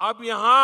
अब यहां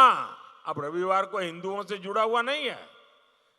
अब रविवार को हिंदुओं से जुड़ा हुआ नहीं है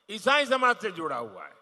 ईसाई समाज से जुड़ा हुआ है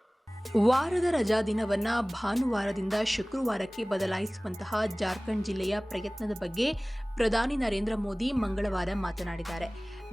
ವಾರದ ರಜಾ ದಿನವನ್ನ ಭಾನುವಾರದಿಂದ ಶುಕ್ರವಾರಕ್ಕೆ ಬದಲಾಯಿಸುವಂತಹ ಜಾರ್ಖಂಡ್ ಜಿಲ್ಲೆಯ ಪ್ರಯತ್ನದ ಬಗ್ಗೆ ಪ್ರಧಾನಿ ನರೇಂದ್ರ ಮೋದಿ ಮಂಗಳವಾರ ಮಾತನಾಡಿದ್ದಾರೆ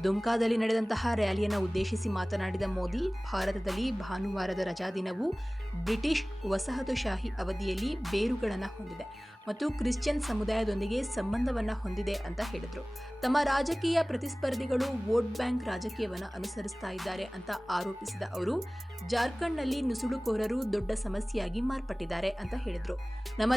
ದುಮ್ಕಾದಲ್ಲಿ ನಡೆದಂತಹ ರ್ಯಾಲಿಯನ್ನು ಉದ್ದೇಶಿಸಿ ಮಾತನಾಡಿದ ಮೋದಿ, ಭಾರತದಲ್ಲಿ ಭಾನುವಾರದ ರಜಾ ದಿನವು ಬ್ರಿಟಿಷ್ ವಸಾಹತುಶಾಹಿ ಅವಧಿಯಲ್ಲಿ ಬೇರುಗಳನ್ನು ಹೊಂದಿದೆ ಮತ್ತು ಕ್ರಿಶ್ಚಿಯನ್ ಸಮುದಾಯದೊಂದಿಗೆ ಸಂಬಂಧವನ್ನು ಹೊಂದಿದೆ ಅಂತ ಹೇಳಿದರು. ತಮ್ಮ ರಾಜಕೀಯ ಪ್ರತಿಸ್ಪರ್ಧಿಗಳು ವೋಟ್ ಬ್ಯಾಂಕ್ ರಾಜಕೀಯವನ್ನು ಅನುಸರಿಸ್ತಾ ಇದ್ದಾರೆ ಅಂತ ಆರೋಪಿಸಿದ ಅವರು, ಜಾರ್ಖಂಡ್ನಲ್ಲಿ ನುಸುಳುಕೋರರು ದೊಡ್ಡ ಸಮಸ್ಯೆಯಾಗಿ ಮಾರ್ಪಟ್ಟಿದ್ದಾರೆ ಅಂತ ಹೇಳಿದರು. ನಮ್ಮ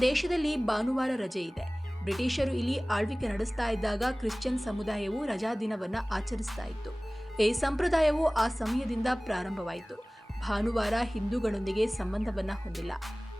ದೇಶದಲ್ಲಿ ಭಾನುವಾರ ರಜೆ ಇದೆ. ಬ್ರಿಟಿಷರು ಇಲ್ಲಿ ಆಳ್ವಿಕೆ ನಡೆಸ್ತಾ ಇದ್ದಾಗ ಕ್ರಿಶ್ಚಿಯನ್ ಸಮುದಾಯವು ರಜಾ ದಿನವನ್ನ ಆಚರಿಸ್ತಾ ಇತ್ತು. ಈ ಸಂಪ್ರದಾಯವು ಆ ಸಮಯದಿಂದ ಪ್ರಾರಂಭವಾಯಿತು. ಭಾನುವಾರ ಹಿಂದೂಗಳೊಂದಿಗೆ ಸಂಬಂಧವನ್ನ ಹೊಂದಿಲ್ಲ.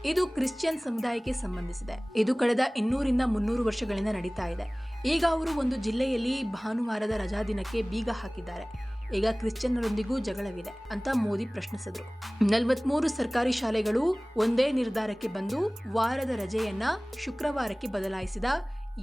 ಇದು ಕ್ರಿಶ್ಚಿಯನ್ ಸಮುದಾಯಕ್ಕೆ ಸಂಬಂಧಿಸಿದೆ. ಇದು ಕಳೆದ ಇನ್ನೂರಿಂದ ಮುನ್ನೂರು ವರ್ಷಗಳಿಂದ ನಡೀತಾ ಇದೆ. ಈಗ ಅವರು ಒಂದು ಜಿಲ್ಲೆಯಲ್ಲಿ ಭಾನುವಾರದ ರಜಾ ದಿನಕ್ಕೆ ಬೀಗ ಹಾಕಿದ್ದಾರೆ. ಈಗ ಕ್ರಿಶ್ಚಿಯನ್ನರೊಂದಿಗೂ ಜಗಳವಿದೆ ಅಂತ ಮೋದಿ ಪ್ರಶ್ನಿಸಿದ್ರು. ನಲವತ್ಮೂರು ಸರ್ಕಾರಿ ಶಾಲೆಗಳು ಒಂದೇ ನಿರ್ಧಾರಕ್ಕೆ ಬಂದು ವಾರದ ರಜೆಯನ್ನ ಶುಕ್ರವಾರಕ್ಕೆ ಬದಲಾಯಿಸಿದ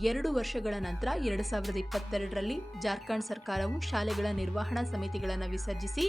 ಎರಡು ವರ್ಷಗಳ ನಂತರ ಎರಡು ಸಾವಿರದ ಇಪ್ಪತ್ತೆರಡರಲ್ಲಿ ಜಾರ್ಖಂಡ್ ಸರ್ಕಾರವು ಶಾಲೆಗಳ ನಿರ್ವಹಣಾ ಸಮಿತಿಗಳನ್ನು ವಿಸರ್ಜಿಸಿ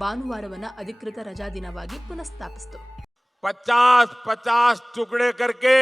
ಭಾನುವಾರವನ್ನು ಅಧಿಕೃತ ರಜಾ ದಿನವಾಗಿ ಪುನಃಸ್ಥಾಪಿಸಿತು. ಪಚಾಸ್ ಪಚಾಸ್ ಟುಕಡೆ ಕರ್ಕೆ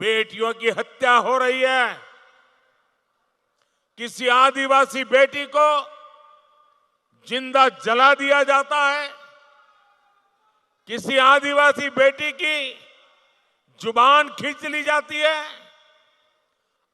ಬೇಟಿಯೋಗಿ ಹತ್ಯಾ ಹೋ ರಹಿ ಕಿಸಿ ಆದಿವಾಸಿ ಬೇಟಿ ಕೋ ज़िंदा जला दिया जाता है। किसी आदिवासी बेटी की ज़ुबान खींच ली जाती है।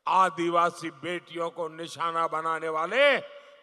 आदिवासी बेटियों को निशाना बनाने वाले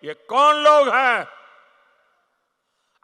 ये कौन लोग हैं?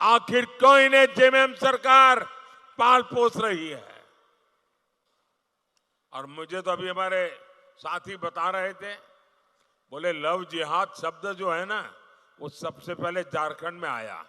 आखिर क्यों इन्हें जेएमएम सरकार पाल पोस रही है? और मुझे तो अभी हमारे साथी बता रहे थे, बोले, लव जिहाद शब्द जो है ना वो सबसे पहले झारखंड में आया।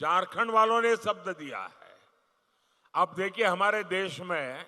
झारखंड वालों ने शब्द दिया है। अब देखिए, हमारे देश में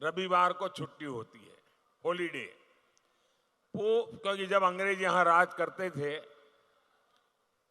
रविवार को छुट्टी होती है हॉलीडे वो क्योंकि जब अंग्रेज़ यहाँ राज करते थे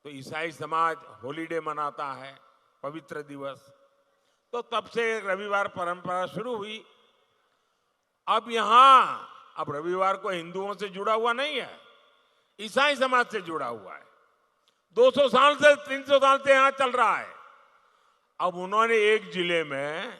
तो ईसाई समाज हॉलीडे मनाता है, पवित्र दिवस। तो तब से रविवार परंपरा शुरू हुई। अब यहाँ, अब रविवार को हिंदुओं से जुड़ा हुआ नहीं है। ईसाई समाज से जुड़ा हुआ है। 200 साल से 300 साल से यहाँ चल रहा है। अब उन्होंने एक ज़िले में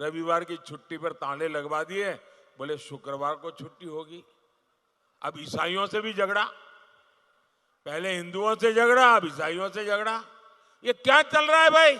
रविवार की छुट्टी पर ताले लगवा दिए, बोले शुक्रवार को छुट्टी होगी। अब ईसाइयों से भी झगड़ा, पहले हिंदुओं से झगड़ा, अब ईसाइयों से झगड़ा। ये क्या चल रहा है भाई?